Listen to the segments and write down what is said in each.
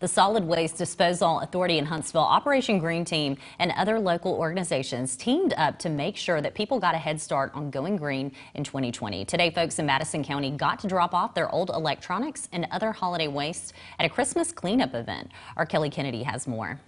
The Solid Waste Disposal Authority in Huntsville, Operation Green Team, and other local organizations teamed up to make sure that people got a head start on going green in 2020. Today, folks in Madison County got to drop off their old electronics and other holiday waste at a Christmas cleanup event. Our Kelly Kennedy has more.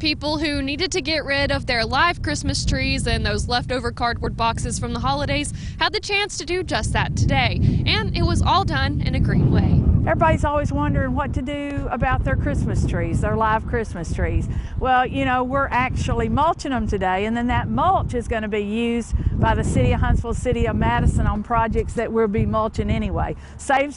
People who needed to get rid of their live Christmas trees and those leftover cardboard boxes from the holidays had the chance to do just that today. And it was all done in a green way. Everybody's always wondering what to do about their Christmas trees, their live Christmas trees. Well, you know, we're actually mulching them today, and then that mulch is going to be used by the City of Huntsville, City of Madison on projects that we'll be mulching anyway. Saves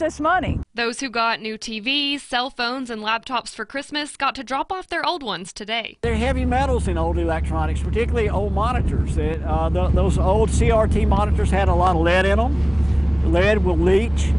us money. Those who got new TVs, cell phones, and laptops for Christmas got to drop off their old ones today. There are heavy metals in old electronics, particularly old monitors. It, uh, the, those old CRT monitors had a lot of lead in them. Lead will leach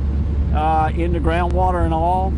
uh, in the groundwater and all.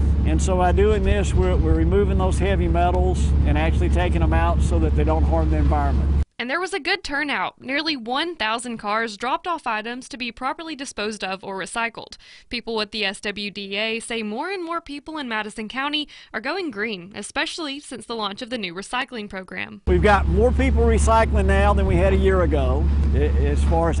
And so by doing this, we're, we're removing those heavy metals and actually taking them out so that they don't harm the environment. And there was a good turnout. Nearly 1,000 cars dropped off items to be properly disposed of or recycled. People with the SWDA say more and more people in Madison County are going green, especially since the launch of the new recycling program. We've got more people recycling now than we had a year ago, as far as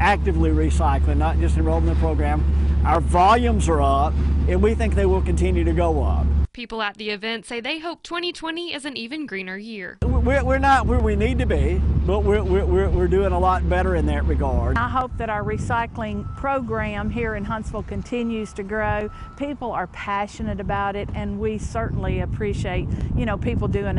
actively recycling, not just enrolled in the program. Our volumes are up, and we think they will continue to go up. People at the event say they hope 2020 is an even greener year. We're, we're not where we need to be, but we're, we're, we're doing a lot better in that regard. I hope that our recycling program here in Huntsville continues to grow. People are passionate about it, and we certainly appreciate, you know, people doing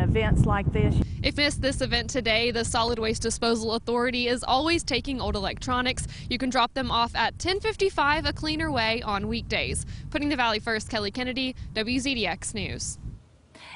events like this. If you missed this event today, the Solid Waste Disposal Authority is always taking old electronics. You can drop them off at 1055 A Cleaner Way on weekdays. Putting the Valley first, Kelly Kennedy, WZDX News.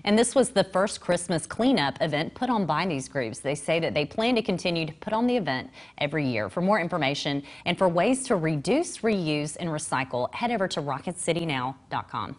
And this was the first Christmas cleanup event put on by these groups. They say that they plan to continue to put on the event every year. For more information and for ways to reduce, reuse, and recycle, head over to rocketcitynow.com.